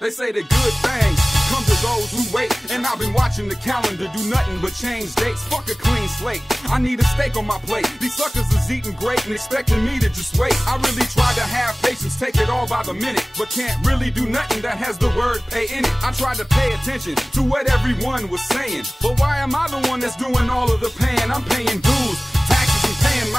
They say the good things come to those who wait. And I've been watching the calendar do nothing but change dates. Fuck a clean slate. I need a steak on my plate. These suckers is eating great and expecting me to just wait. I really try to have patience, take it all by the minute, but can't really do nothing that has the word pay in it. I try to pay attention to what everyone was saying. But why am I the one that's doing all of the paying? I'm paying dues taxes and paying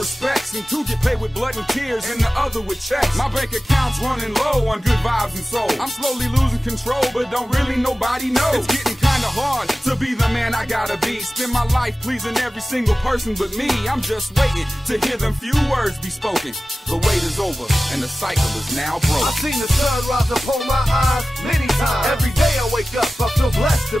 respects. And two get paid with blood and tears, and the other with checks. My bank account's running low on good vibes and soul. I'm slowly losing control, but don't really nobody know. It's getting kinda hard to be the man I gotta be. Spend my life pleasing every single person but me. I'm just waiting to hear them few words be spoken. The wait is over, and the cycle is now broke. I've seen the sun rise upon my eyes many times. Every day I wake up, I feel blessed to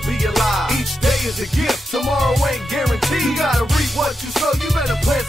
be alive. Each day is a gift, tomorrow ain't guaranteed. You gotta reap what you sow, you better seeds.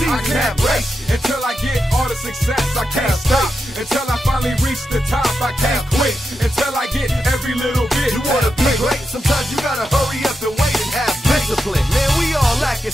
I can't wait until I get all the success. I can't stop until I finally reach the top. I can't quit until I get every little bit. You wanna be great, sometimes you gotta hurry up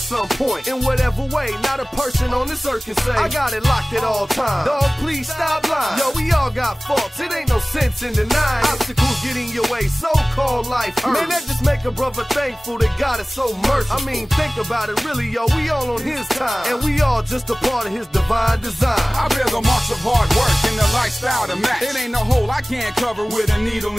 some point, in whatever way. Not a person on this earth can say, I got it locked at all times. Dog, please stop lying. Yo, we all got faults, it ain't no sense in denying. Obstacles get in your way, so-called life hurts. Man, that just make a brother thankful that God is so merciful. I mean, think about it, really, yo, we all on his time. And we all just a part of his divine design. I bear the marks of hard work and the lifestyle to match. It ain't a hole I can't cover with a needle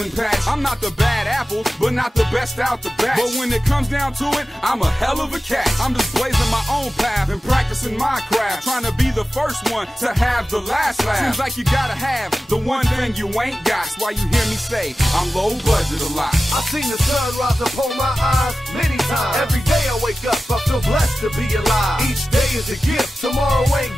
and patch. I'm not the bad apple, but not the best out the batch. But when it comes down to it, I'm a hell of a cat. I'm just blazing my own path and practicing my craft. Trying to be the first one to have the last laugh. Seems like you gotta have the one thing you ain't got. That's why you hear me say I'm low budget a lot. I've seen the sun rise upon my eyes many times. Every day I wake up, I feel blessed to be alive. Each day is a gift, tomorrow ain't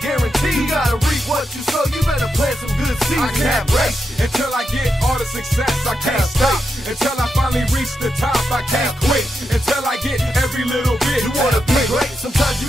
guaranteed. You gotta reap what you sow, you better plant some good seeds. I can't have wait until I get all the success. I can't stop until I finally reach the top. I can't quit until I get every little bit. You wanna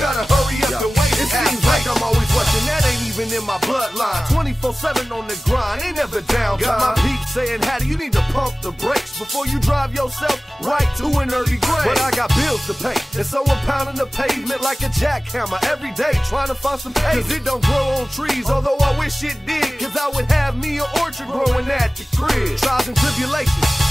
be great, sometimes you gotta hurry up and wait. It seems like I'm always rushing, that ain't even in my bloodline. 24-7 on the grind, ain't never down. Got my saying, Hattie, you need to pump the brakes before you drive yourself right to an early grave. But I got bills to pay, and so I'm pounding the pavement like a jackhammer every day, trying to find some pay. Cause it don't grow on trees, although I wish it did. Cause I would have me an orchard growing at the crib. Trials and tribulations,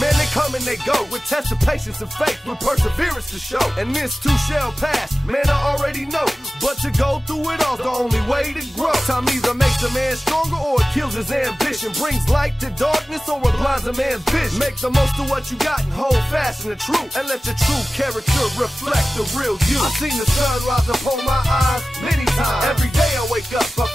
man, they come and they go. With test of patience and faith, with perseverance to show. And this too shall pass, man, I already know. But to go through it all's the only way to grow. Time either makes a man stronger or it kills his ambition. Brings light to darkness or it blinds a man's vision. Make the most of what you got and hold fast in the truth. And let your true character reflect the real you. I've seen the sun rise upon my eyes many times. Every day I wake up, I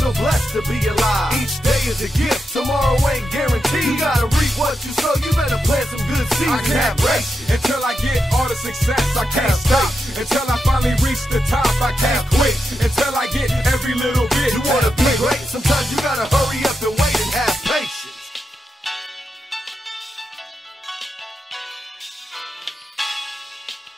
feel blessed to be alive. Each day is a gift, tomorrow ain't guaranteed. You gotta reap what you sow, you better plant some good seeds. I can't wait until I get all the success. I can't stop until I finally reach the top. I can't